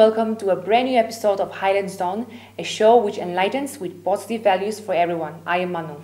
welcome to a brand new episode of Highlands Dawn, a show which enlightens with positive values for everyone. I am Manu.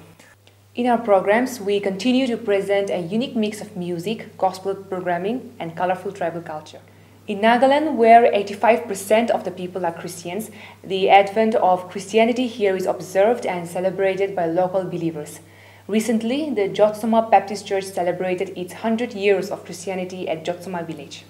In our programs, we continue to present a unique mix of music, gospel programming, and colorful tribal culture. In Nagaland, where 85% of the people are Christians, the advent of Christianity here is observed and celebrated by local believers. Recently, the Jotsoma Baptist Church celebrated its 100 years of Christianity at Jotsoma village.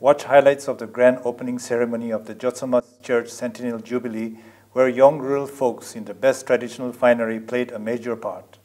Watch highlights of the grand opening ceremony of the Jotsoma Church Centennial Jubilee, where young rural folks in the best traditional finery played a major part.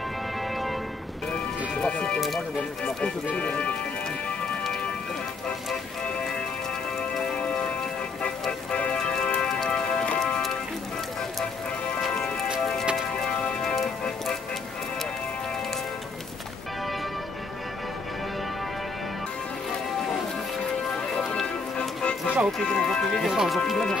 Esta opinión, estas opiniones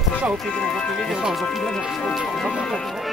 Estas opiniones, estas opiniones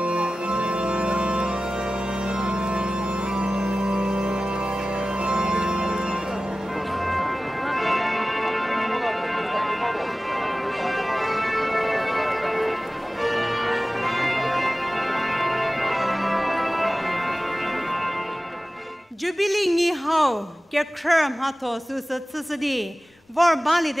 jubilee 年后，克克尔马托苏苏此时的瓦尔巴里德，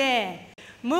穆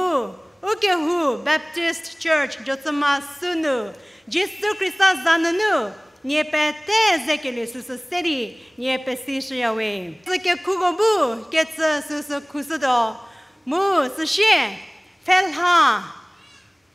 奥克胡 Baptist Church 就这么宣布，基督，基督，咱呢都涅佩特，这个里苏苏城里涅佩斯西亚威，这个库格穆克子苏苏库斯多，穆苏谢菲尔哈，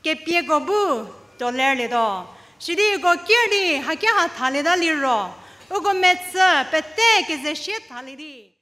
克别个穆到哪儿里多，是里一个街里还跟哈他里搭理儿哦。u gomecë, për te këzë shqit, haliri.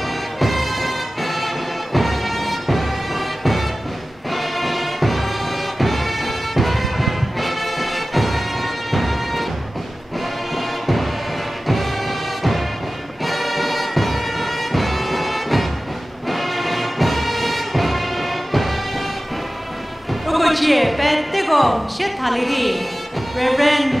Ego She Thaliri Reverend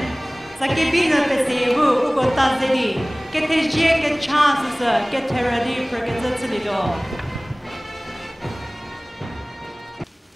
Zakibi No Pesevu Ugo Tazeli Kete Jie Ke Chance Kete Radi Praketsa Tsilido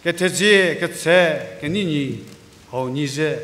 Kete Jie Ke Tse Ke Nini Ho Nije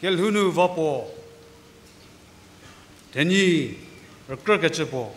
Ke Lhunu Vapo Teni Rukra Ke Chepo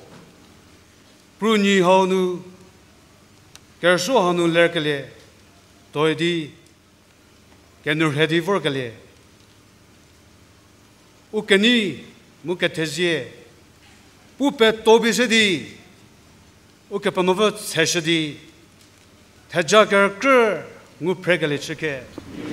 Pruni Ho Nu Kershu Ho Nu Lerkele Toi di kenu ready for kale. U keni mu ke tezie. Pu pe tobi se di. U ke pa mava di. Teja ker kr ngu pregale chike.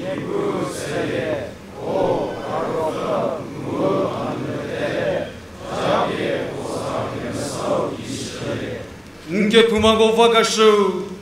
Yebu seye o karota ngu anlete. Jabe o sakye sao ishire. Nge pumago vakashu.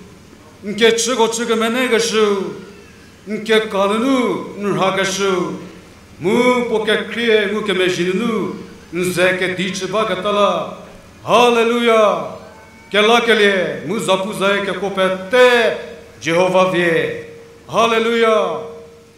Nke chigo chigo menegashu nke kanunu nurhagashu mu poke kriye mu ke mejinu nze ke dichi bagatala hallelujah Kela kelie, mu zapuzae ke kopete, Jehova vie. Haleluya.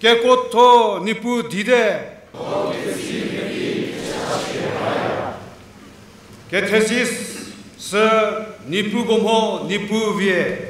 Ke koto nipu dide. Ke tesis se nipu gomo nipu vie.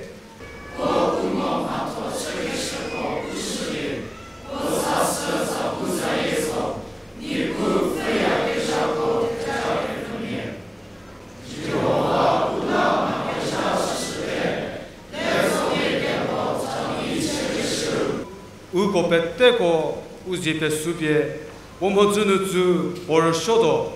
u kope teko u zjepe subje, omhodzunu zu boršodo.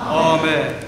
Amen. Amen.